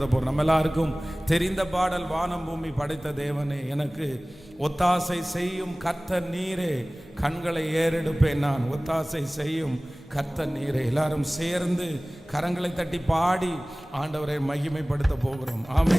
மகிமைப்படுத்த போகிறோம் நம்ம எல்லாருக்கும் தெரிந்த பாடல் வானம் பூமி படைத்த தேவனே எனக்கு ஒத்தாசை செய்யும் கத்த நீரே கண்களை ஏறெடுப்பேன் நான். ஒத்தாசை செய்யும் கத்த நீரே. எல்லாரும் சேர்ந்து கரங்களை தட்டி பாடி ஆண்டவரை மகிமைப்படுத்த போகிறோம். ஆமே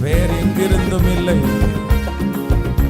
வேறு எங்கிருந்தும் இல்லை.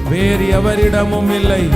வேறு எவரிடமும் இல்லை.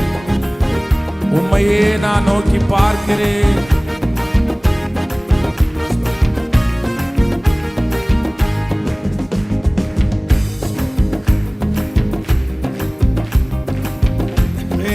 உண்மையே நான் நோக்கி பார்க்கிறேன்.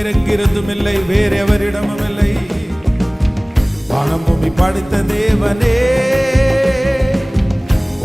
வேறெங்கிருந்தும் இல்லை வேற எவரிடமும் இல்லை வானம் பூமி படைத்த தேவனே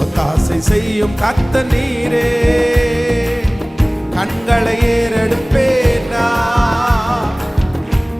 ஒத்தாசை செய்யும் கத்த நீரே. கண்களை ஏறெடுப்பேன்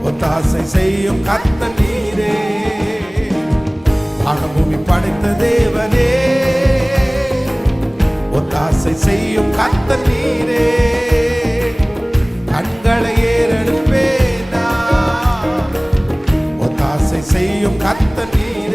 ஒத்தாசை செய்யும் கத்த நீரே. வானம் பூமி படைத்த தேவனே ஒத்தாசை செய்யும் கத்த நீரே. செய்யும் கத்த நீரே.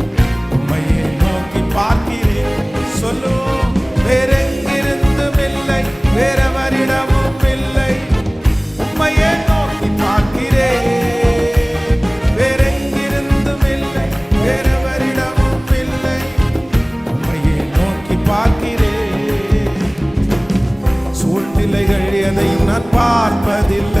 நான் பார்ப்பதில்லை.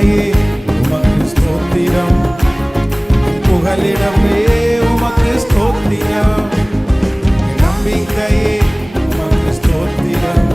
நம்பிக்கையே உமக்கு ஸ்தோத்திரம். புகலிடமே உமக்கு ஸ்தோத்திரம். நம்பிக்கையே உமக்கு ஸ்தோத்திரம்.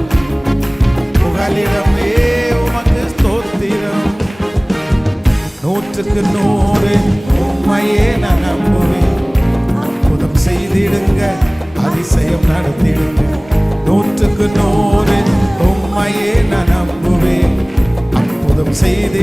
புகலிடமே உமக்கு ஸ்தோத்திரம். நூற்றுக்கு நூறு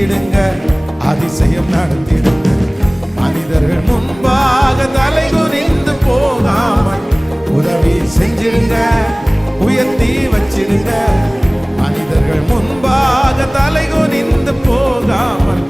நடத்திடுங்க அதிசயம் நடத்திடுங்க. மனிதர்கள் முன்பாக தலை குனிந்து போகாமல் உதவி செஞ்சிடுங்க. உயர்த்தி வச்சிடுங்க. மனிதர்கள் முன்பாக தலை குனிந்து போகாமல்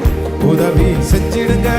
உதவி செஞ்சிடுங்க.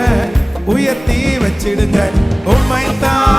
உயர்த்தி வச்சிடுங்க. உண்மைத்தான்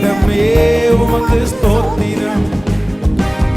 புகலிடமே உமக்கு ஸ்தோத்திரம்.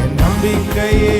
என் நம்பிக்கையே